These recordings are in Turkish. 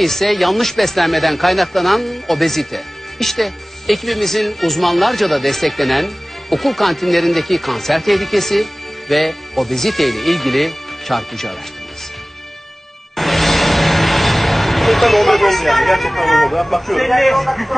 ise yanlış beslenmeden kaynaklanan obezite. İşte ekibimizin uzmanlarca da desteklenen okul kantinlerindeki kanser tehlikesi ve obezite ile ilgili çarpıcı araştırması. Çocuklar obez oldu yani. Gerçekten obez oldu. Ben bakıyorum.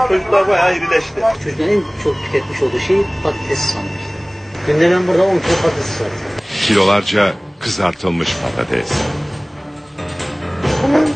Çocuklar bayağı irileşti. Çocuğun en çok tüketmiş olduğu şey patates sanmıştı. Günde ben burada 10 kilo patates var. Kilolarca kızartılmış patates.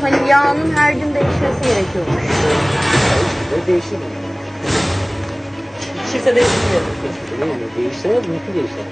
Hani yağının her gün değişmesi gerekiyormuş. Ve değişir. Kimse değişmiyor. Değiştirmez, mümkün değiştirmez.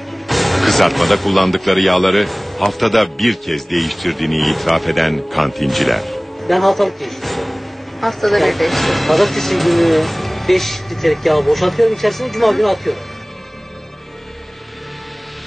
Kızartmada kullandıkları yağları haftada bir kez değiştirdiğini itiraf eden kantinciler. Ben haftalık değiştiriyorum. Haftada bir değişiyor. Pazartesi günü 5 litrelik yağ boşaltıyorum içerisine cuma günü atıyorum.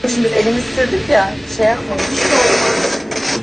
Şimdi elimiz sürdük ya şey yapmadık.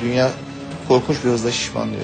Dünya korkunç bir hızla şişmanlıyor.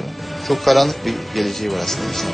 Çok karanlık bir geleceği var aslında insanın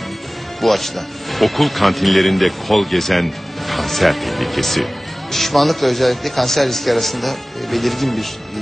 bu açıdan. Okul kantinlerinde kol gezen kanser tehlikesi. Şişmanlıkla özellikle kanser riski arasında e, belirgin bir e,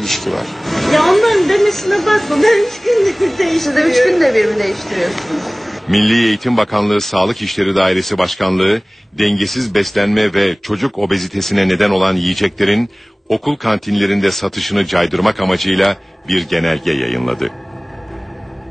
ilişki var. Ya onların demesine bakma ben üç günde bir Siz de değiştiriyorum. üç günde bir mi değiştiriyorsunuz? Milli Eğitim Bakanlığı Sağlık İşleri Dairesi Başkanlığı dengesiz beslenme ve çocuk obezitesine neden olan yiyeceklerin okul kantinlerinde satışını caydırmak amacıyla bir genelge yayınladı.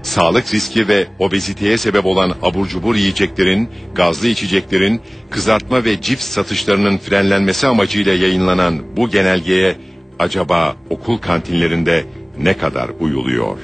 Sağlık riski ve obeziteye sebep olan abur cubur yiyeceklerin, gazlı içeceklerin, kızartma ve cips satışlarının frenlenmesi amacıyla yayınlanan bu genelgeye acaba okul kantinlerinde ne kadar uyuluyor?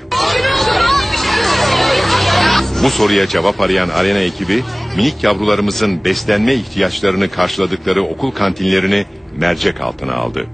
Bu soruya cevap arayan Arena ekibi minik yavrularımızın beslenme ihtiyaçlarını karşıladıkları okul kantinlerini mercek altına aldı.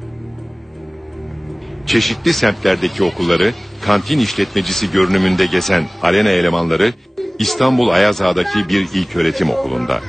Çeşitli semtlerdeki okulları kantin işletmecisi görünümünde gezen Arena elemanları İstanbul Ayazağa'daki bir ilköğretim okulunda.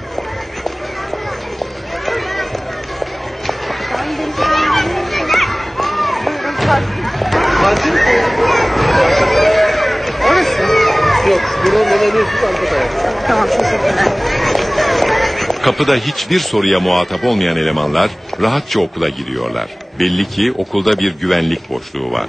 Kapıda hiçbir soruya muhatap olmayan elemanlar rahatça okula giriyorlar. Belli ki okulda bir güvenlik boşluğu var.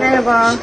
Merhaba.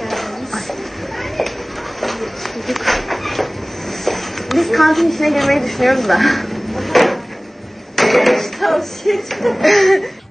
Biz kantin içine girmeyi düşünüyoruz da.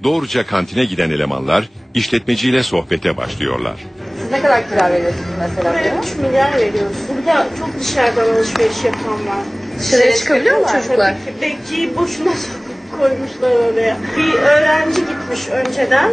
Doğruca kantine giden elemanlar işletmeciyle sohbete başlıyorlar. Siz ne kadar kira veriyorsunuz mesela? Buraya 3 milyar veriyoruz. Burada çok dışarıdan alışveriş yapan var. Dışarıya çıkabiliyor mu çocuklar? Tabii ki. Bekçiyi boşuna sokup koymuşlar oraya. Bir öğrenci gitmiş önceden.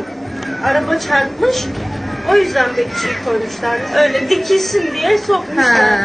Araba çarpmış. O yüzden bekçiyi koymuşlar. Öyle dikilsin diye sokmuşlar. Ha,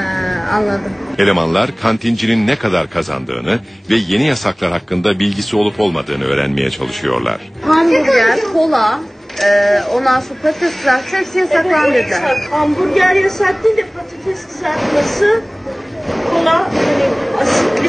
anladım. Elemanlar kantincinin ne kadar kazandığını ve yeni yasaklar hakkında bilgisi olup olmadığını öğrenmeye çalışıyorlar. Hamburger, kola, e, ondan sonra patates kızartması hepsi yasaklandı Evet, dediler. yasak. Hamburger yasak değil de patates kızartması,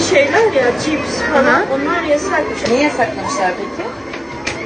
şeyler ya, cips falan Aha. onlar yasakmış. Niye yasaklamışlar peki?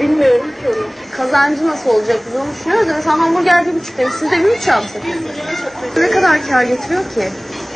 Bilmiyorum ki onu. Kazancı nasıl olacak biz onu düşünüyoruz da mesela hamburger bir buçuk demiş. Siz de bir üç yapsak. 100 liraya satıyoruz. Ne kadar kar getiriyor ki?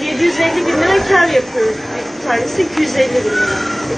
750 bin lira kar yapıyoruz. Bir tanesi 250 bin lira.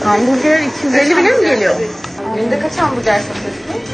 Hamburger 250 bine mi geliyor? Tabii. Günde kaç hamburger satıyorsun?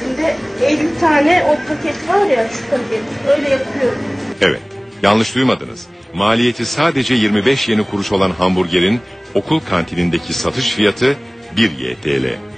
Şimdi 50 tane o paket var ya şu paket öyle yapıyorum. Evet, yanlış duymadınız. Maliyeti sadece 25 yeni kuruş olan hamburgerin okul kantinindeki satış fiyatı 1 YTL.